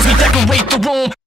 we decorate the room.